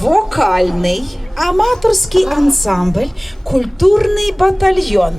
вокальний аматорський ансамбль Культурний батальйон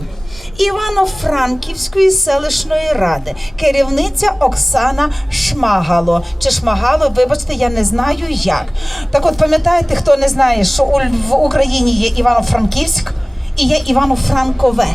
Івано-Франківської селищної ради, керівниця Оксана Шмагало. Чи Шмагало, вибачте, я не знаю як. Так от пам'ятаєте, хто не знає, що в Україні є Івано-Франківськ і є Івано-Франкове.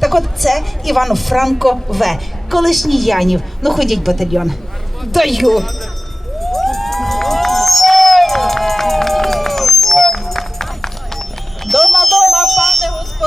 Так от це Івано-Франкове, колишній Янів. Ну ходіть батальйон. Даю.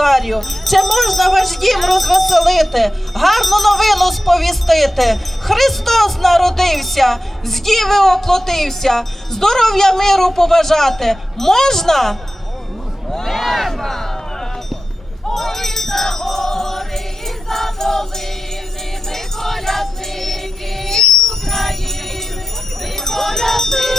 Пане чи можна ваш дім розвеселити, гарну новину сповістити? Христос народився, з діви оплотився, здоров'я миру побажати. Можна?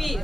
Двір.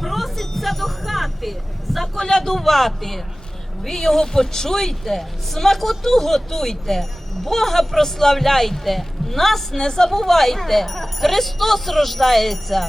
Проситься до хати заколядувати. Ви його почуйте, смакоту готуйте, Бога прославляйте, нас не забувайте. Христос рождається.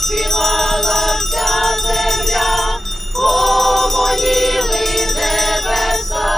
Заспівала вся земля, помоніли небеса,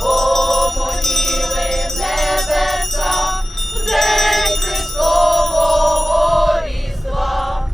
помоніли небеса, день Христового Різдва.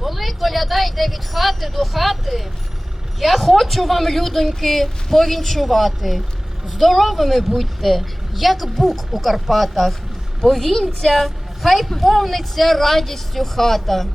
Коли коляда йде від хати до хати, я хочу вам, людоньки, повінчувати. Здоровими будьте, як бук у Карпатах. Повінця, хай повниться радістю хата.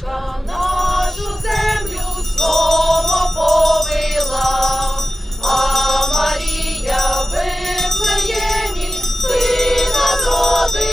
Тиха нашу землю слово повела, а Марія в Вифлеємі сина зродила.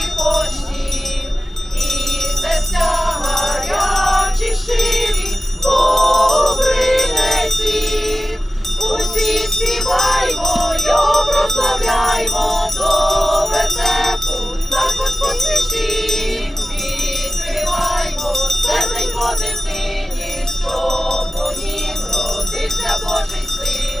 співаймо до вертепу, також поспішім, відспіваймо, серденько дитині, що по нім родився Божий син.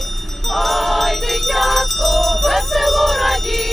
Ай, дитятко, весело радій.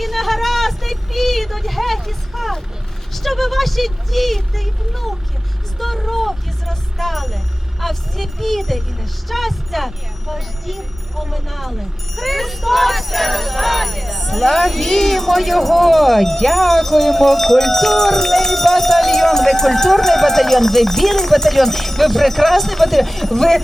Всякі негаразди підуть геть із хати, щоб ваші діти і внуки здорові зростали, а всі біди і нещастя ваш дім оминали. Христос рождає! Славімо його! Дякуємо! Культурний батальйон! Ви культурний батальйон, ви білий батальйон, ви прекрасний батальйон, ви,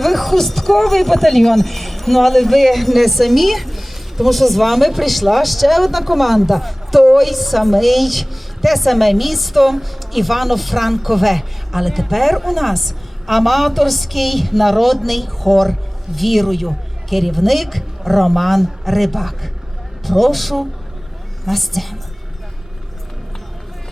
ви хустковий батальйон. Ну але ви не самі, тому що з вами прийшла ще одна команда. Той самий, те саме місто Івано-Франкове. Але тепер у нас аматорський народний хор вірую. Керівник Роман Рибак. Прошу на сцену.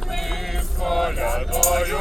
Під ваші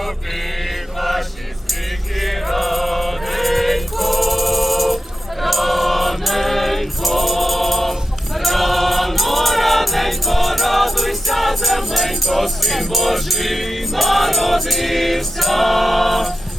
земленько, син Божий народився.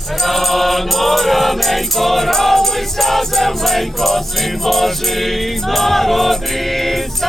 Рано, раненько, радуйся, земленько, син Божий народився.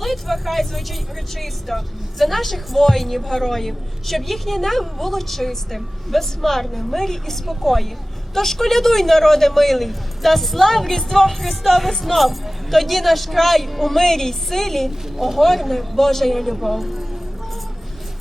Молитва хай звучить причисто за наших воїнів, героїв, щоб їхнє небо було чистим, безхмарне, в мирі і спокої. Тож колядуй, народе милий, та слав Різдво Христове знов. Тоді наш край у мирі й силі огорне Божая любов.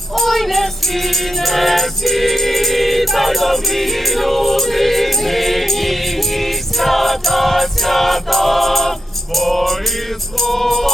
Ой, не світ, не світ, дай добрі люди, нині свята, свята, бо Різдво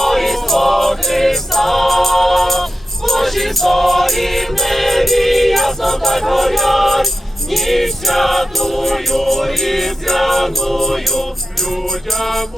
зорі в небі ясно так горять, ні святую, різдвяною, людям,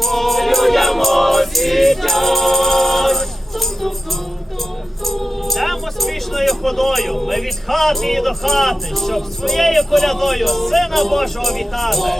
людям освітять. Йдемо спішною ходою, ми від хати і до хати, щоб своєю колядою сина Божого вітати.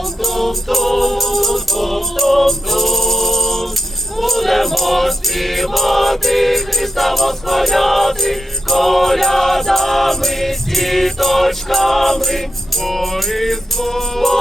Будемо співати, Христа восхваляти, колядами з діточками, по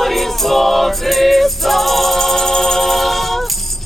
Різдво, Христа.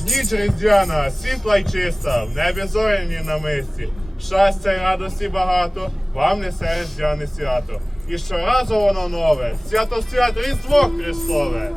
Ніч різдвяна, світла й чиста, в небі зоряні на мисці. Щастя й радості багато, вам несе різдвяне свято. І щоразу воно нове, свято свято Різдво Христове.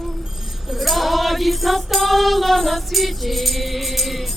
Радість настала на світі,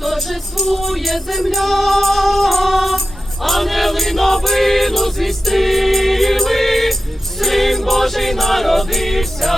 торжествує земля, ангели новину звістили, син Божий народився,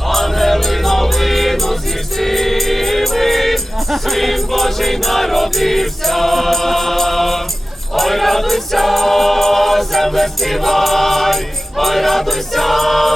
ангели новину звістили, син Божий народився. Ой, радуйся, земле співай, ой, радуйся,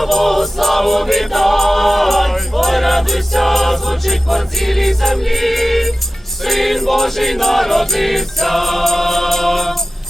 Богу славу віддай, ой, радуйся, звучить по цілій землі, Син Божий народився.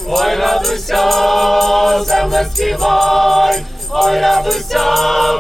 Ой, радуйся, земле співай, ой, радуйся,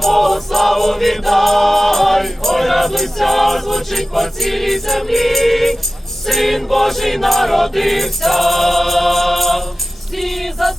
Богу славу віддай, ой, радуйся, звучить по цілій землі, Син Божий народився.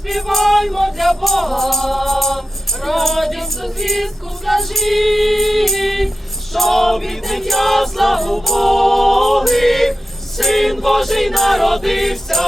Заспіваймо для Бога, радісну звістку скажіть, що від ясла у Боги, Син Божий народився,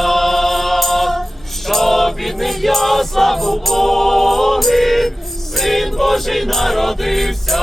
що від ясла у Боги, Син Божий народився.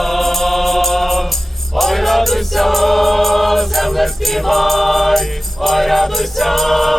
Ой, радуйся, земле співай, ой, радуйся,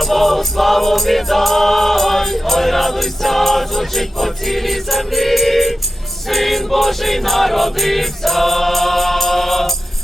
Богу славу віддай, ой, радуйся, звучить по цілій землі, Син Божий народився.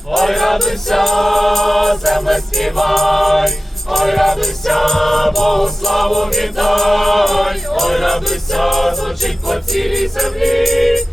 Ой, радуйся, земле співай, ой, радуйся, Богу славу віддай, ой, радуйся, звучить по цілій землі,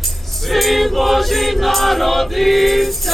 Син Божий народився.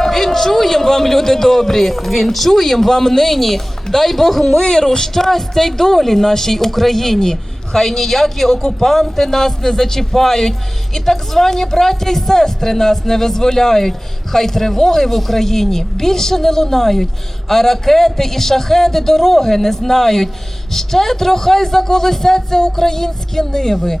Вінчуєм вам, люди добрі. добрі, вінчуєм вам нині. Дай Бог миру, щастя й долі нашій Україні. Хай ніякі окупанти нас не зачіпають, і так звані браття й сестри нас не визволяють. Хай тривоги в Україні більше не лунають, а ракети і шахеди дороги не знають. Щедро хай заколосяться українські ниви.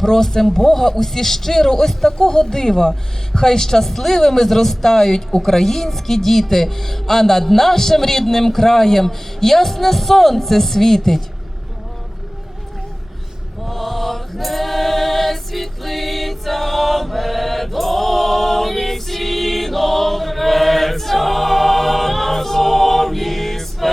Просим Бога усі щиро ось такого дива. Хай щасливими зростають українські діти, а над нашим рідним краєм ясне сонце світить.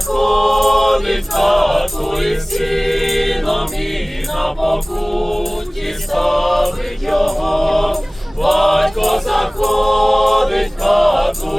Заходить в хату і сіном і на покуті ставить його. Батько заходить в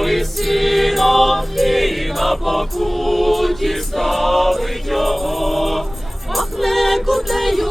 і сіном і на покуті ставить його. Пахне кутею,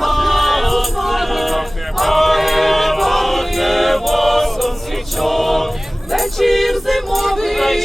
пахне пахне, пахне, пахне воском свічок. Вечір зимовий,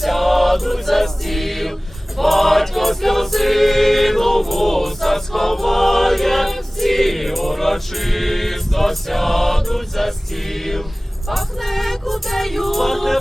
сядуть за стіл. Батько сльозину вуса сховає, всі урочисто сядуть за стіл. Пахне кутею, пахне,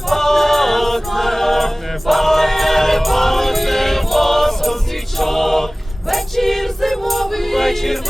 пахне, пахне, пахне воском свічок. Вечір зимовий, вечір,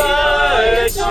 вечір,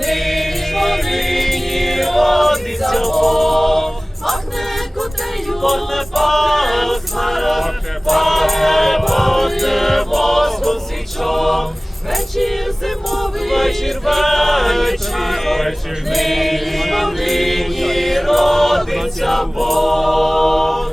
нині ж нині пахне, пахне, пане пахне воском свічом, Вечір зимовий, вечір, вечір, нині нині родиться Бог.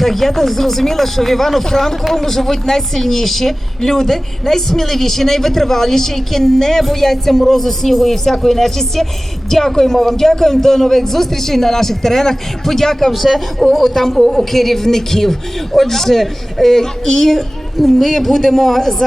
Так, я так зрозуміла, що в Івано-Франковому живуть найсильніші люди, найсміливіші, найвитриваліші, які не бояться морозу, снігу і всякої нечисті. Дякуємо вам, дякуємо до нових зустрічей на наших теренах. Подяка вже у, у- там у, у керівників. Отже, е, і ми будемо за.